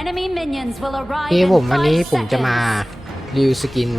Enemy minions will arrive ที่ in ผมวันนี้ five ผมจะมา seconds. รีวิวสกิน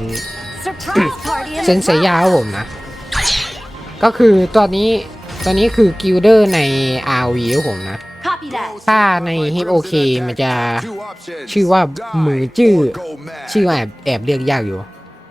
Surprise party in เซนเซยา progress. ครับผมนะ ก็คือตอนนี้ตอนนี้คือกิลเดอร์ใน RV ครับผมนะ Copy that. ถ้าใน HOK มันจะชื่อว่ามือจื้อชื่อว่าแอบแอบเรียกยากอยู่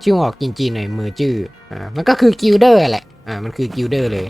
ชื่อออกจริงๆหน่อยมือจื้ออ่ามันก็คือกิลเดอร์แหละอ่ามันคือกิลเดอร์เลย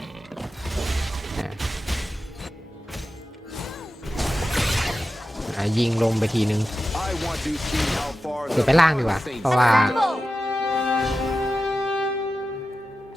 อ่ายิงลงไปทีนึงเดี๋ยวไปล่างดีกว่า เพราะว่า Assemble.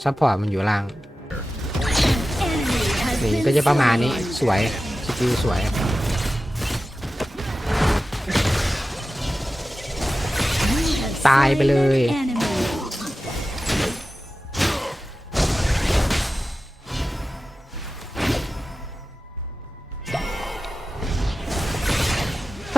ซัพพอร์ตมันอยู่ล่าง Enemy has นี่ been ก็จะประมาณนี้ slain. สวยสกิลสวยตายไปเลย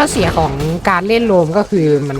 ข้อเสียของการเล่นโลมก็คือมัน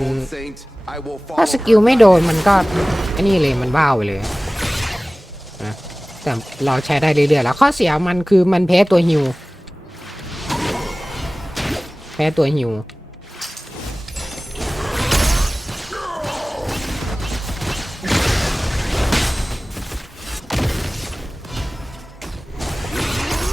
ถ้าสกิลไม่โดนมันก็ไอันนี้เลยมันบ้าวไปเลยนะแต่เราใช้ได้เรื่อยๆแล้วข้อเสียมันคือมันแพ้ตัวฮิวแพ้ตัวฮิว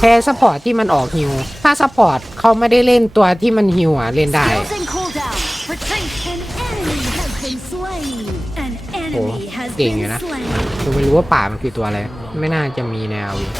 แพ้ซัพพอร์ตที่มันออกฮิว ถ้าซัพพอร์ตเขาไม่ได้เล่นตัวที่มันฮิวอะเล่นได้ Skills and cooldown. Retreat. An enemy has been slain. An enemy has เก่งอยู่ been นะ slain. ผมไม่รู้ว่าป่ามันคือตัวอะไร ไม่น่าจะมีแนวอยู่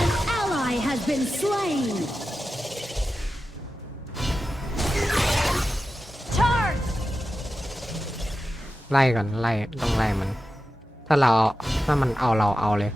An ally has been slain. Charge. ไล่ก่อนไล่ต้องไล่มันถ้าเราถ้ามันเอาเราเอาเลย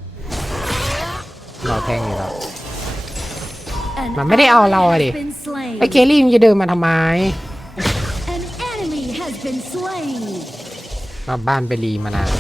เราแทงอยู่แล้ว An มันไม่ได้เอาเราอะดิ ally has been slain. ไอ้เคลลี่มันจะเดินมาทำไม An enemy has been slain. มาบ้านไปรีมานาน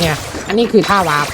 เนี่ยอันนี้คือท่าวาร์ป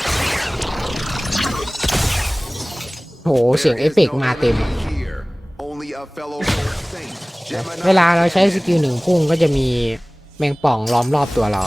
โหเสียงเอฟเฟกต์มาเต็ม เวลาเราใช้สกิลหนึ่งพุ่งก็จะมี แมงป่องล้อมรอบตัวเรา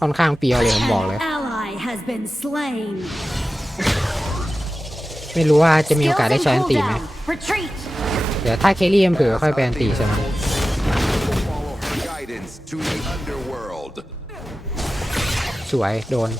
ค่อนข้างเปรียวเลยผมบอกเลย An ally has been slain. ไม่รู้ว่าจะมีโอกาสได้ Skills ใช้ and อันตีไหม cooldown. Retreat. เดี๋ยวถ้าเคลลี่มันเผื่อค่อยไปอันตีใช่ไหมสวยโดน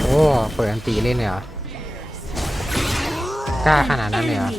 โอ้เปิดอันตีเล่นเลยเหรอกล้าขนาดนั้นเลยเหรอ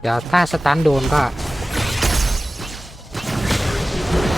เดี๋ยวถ้าสตันโดนก็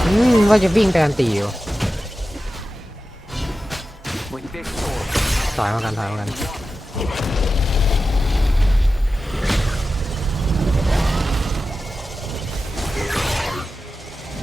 อืม ว่าจะวิ่งไปอันตีอยู่ถอยมากันถอยมากัน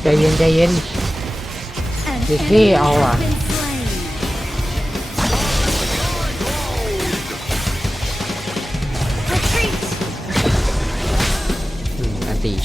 ใจเย็นใจเย็น An Được enemy ghê ầu à. has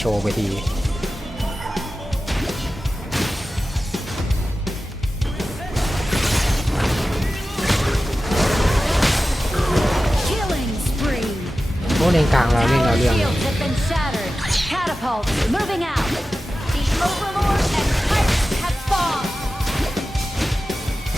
ชว์ไปที Killing spree. โอ้เลนกลางเราเล่นเรา Our เรื่องเลย shields have been shattered. Catapults moving out. The Overlord and Pirates have fallen.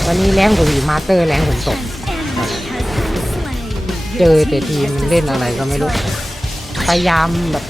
วันนี้แรงผมอยู่มาสเตอร์แรงผมตก An enemy has been slain. เจอ Your แต่ team ทีม has มันเล่นอะไรก็ไม่รู้ destroyed a พยายามแบบ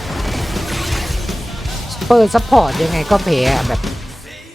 เปิดซัพพอร์ตยังไงก็แพ้แบบ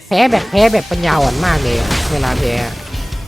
แพ้แบบแพ้แบบปัญญาอ่อนมากเลยเวลาแพ้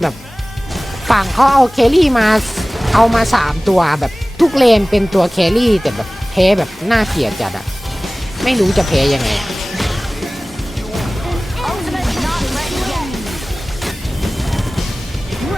แบบฝั่งเขาเอาแครี่มาเอามาสามตัวแบบทุกเลนเป็นตัวแครี่แต่แบบแพ้แบบน่าเกลียดจัดอะไม่รู้จะแพ้ยังไงอะ Ultimate not ready yet.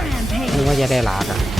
Rampage. นึกว่าจะได้ลาดอะ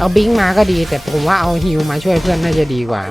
เอาบิงมาก็ดี แต่ผมว่าเอาฮิวมาช่วยเพื่อนน่าจะดีกว่า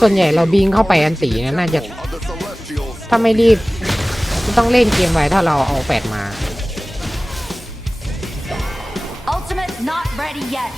ส่วนใหญ่เราบิงเข้าไปอันตีเนี่ยน่าจะ ถ้าไม่รีบไม่ต้องเล่นเกมไว้ถ้าเราเอาแปดมา Ultimate not ready yet.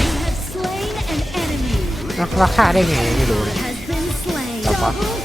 You have slain an enemy. นะราคาได้ไงไม่รู้เลย Has been slain. Đâu có. Double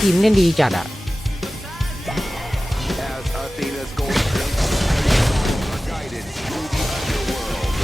ทีมเล่นดีจัดอะ As Athena's golden rays are guided through the underworld.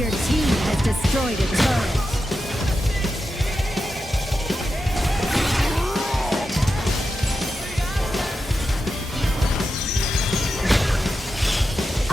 Your team has destroyed a turret.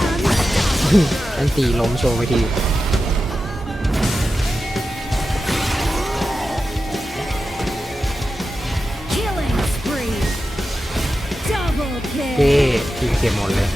Unstoppable. อันตีล้มโชว์ไปที เก้ kill. ทีเก็บหมดเลย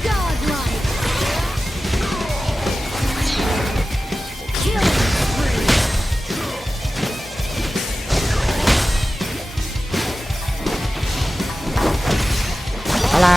อะไร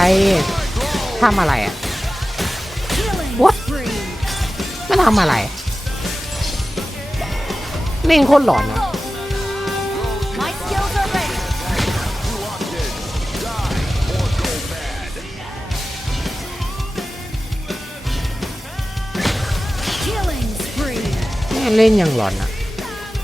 ทำอะไรอะ What? spree. ไม่ทำอะไรเล่นโคตรหลอนอะ เล่นอย่างหลอนอะ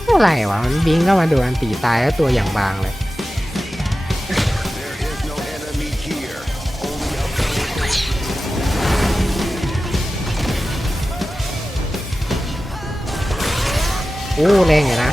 อะไรวะ มันบิงก็มาโดนอันตีตายแล้วตัวอย่างบางเลย โอ้แรงอยู่นะ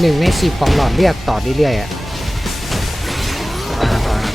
หนึ่งในสิบของหลอดเลือดต่อเรื่อยๆอะอ่าต่อนะ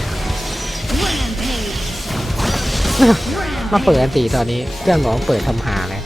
มาเปิดอันตีตอนนี้เพื่อนบอกว่าเปิดทำหาเลย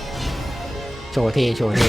โชว์เทโชว์เท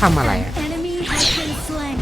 ทำอะไรอะ Enemy has been slain.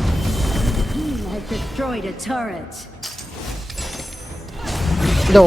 Team has destroyed a turret. โด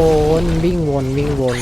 นวิ่งวนวิ่งวน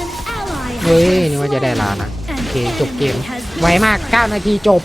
An ally has เฮ้ย been นี่ว่าจะได้ slain. ล้านอะ An โอเค จบเกม enemy has been ไวมาก 9 นาทีจบ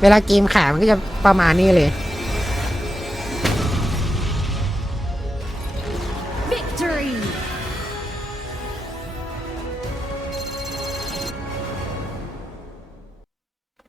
เวลาเกมขาดมันก็จะประมาณนี้เลย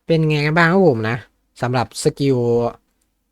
เป็นไงกันบ้างครับผมนะสำหรับสกิล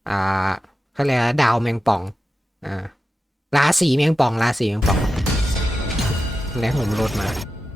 อ่าเขาเรียกว่าดาวแมงป่องอ่าราศีแมงป่องราศีแมงป่องแล้วผมลดมา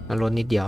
มันลดนิดเดียว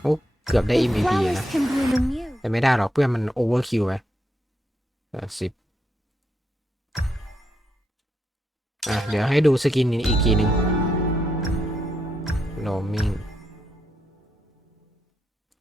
โอ้เกือบได้ The MVP flowers นะ can bloom anew. แต่ไม่ได้หรอกเพื่อนมันโอเวอร์คิวไปสิบอะเดี๋ยวให้ดูสกินนี้อีกทีหนึ่งโรมิง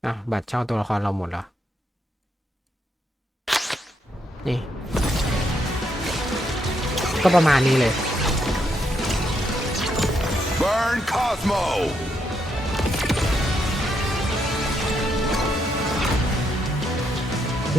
อะบัตรเช่าตัวละครเราหมดแล้ว นี่ ก็ประมาณนี้เลย burn Cosmo.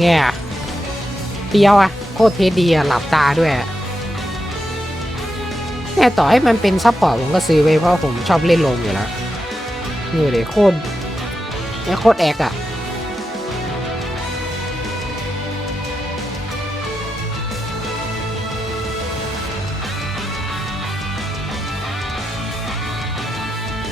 แง่เตียวอะโคตรเทสดีอะหลับตาด้วยอะแต่ต่อให้มันเป็นซัพพอร์ตผมก็ซื้อไว้เพราะผมชอบเล่นลมอยู่แล้วนี่เลยโคตรเนี่ย โคตรแอกอะ